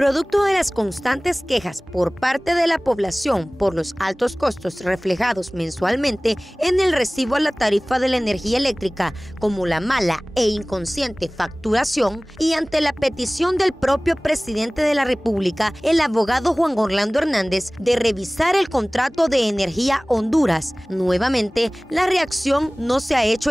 producto de las constantes quejas por parte de la población por los altos costos reflejados mensualmente en el recibo a la tarifa de la energía eléctrica, como la mala e inconsciente facturación, y ante la petición del propio presidente de la República, el abogado Juan Orlando Hernández, de revisar el contrato de energía Honduras. Nuevamente, la reacción no se ha hecho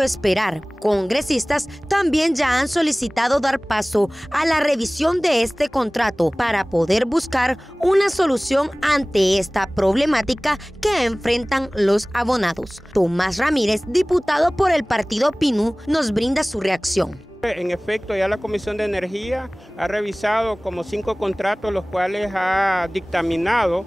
esperar. Congresistas también ya han solicitado dar paso a la revisión de este contrato para poder buscar una solución ante esta problemática que enfrentan los abonados. Tomás Ramírez, diputado por el partido PINU, nos brinda su reacción. En efecto, ya la Comisión de Energía ha revisado como cinco contratos, los cuales ha dictaminado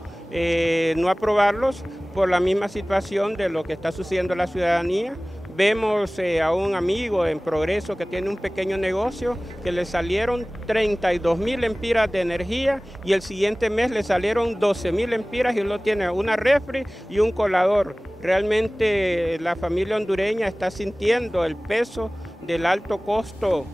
eh, no aprobarlos por la misma situación de lo que está sucediendo en la ciudadanía. Vemos eh, a un amigo en progreso que tiene un pequeño negocio que le salieron 32 mil empiras de energía y el siguiente mes le salieron 12 mil empiras y él tiene una refri y un colador. Realmente la familia hondureña está sintiendo el peso del alto costo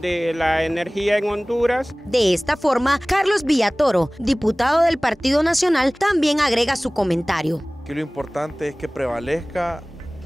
de la energía en Honduras. De esta forma, Carlos Villatoro, diputado del Partido Nacional, también agrega su comentario. Que lo importante es que prevalezca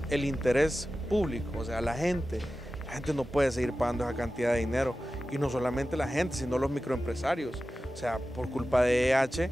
el interés público, o sea, la gente. La gente no puede seguir pagando esa cantidad de dinero. Y no solamente la gente, sino los microempresarios. O sea, por culpa de EH,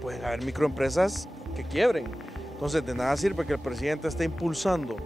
pueden haber microempresas que quiebren. Entonces, de nada sirve que el presidente esté impulsando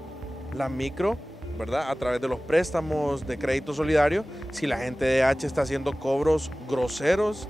la micro, ¿verdad? A través de los préstamos de crédito solidario, si la gente de EH está haciendo cobros groseros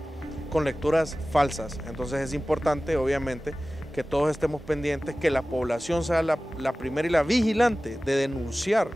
con lecturas falsas. Entonces, es importante, obviamente, que todos estemos pendientes, que la población sea la, primera y la vigilante de denunciar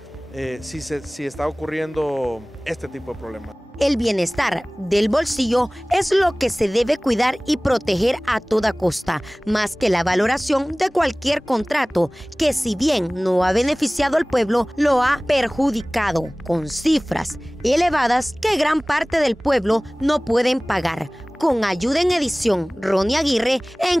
eh, si, si está ocurriendo este tipo de problemas. El bienestar del bolsillo es lo que se debe cuidar y proteger a toda costa, más que la valoración de cualquier contrato que si bien no ha beneficiado al pueblo, lo ha perjudicado con cifras elevadas que gran parte del pueblo no pueden pagar. Con ayuda en edición, Ronnie Aguirre, en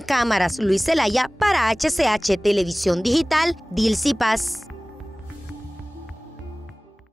cámaras Luis Zelaya para HCH Televisión Digital, Dilcy Paz.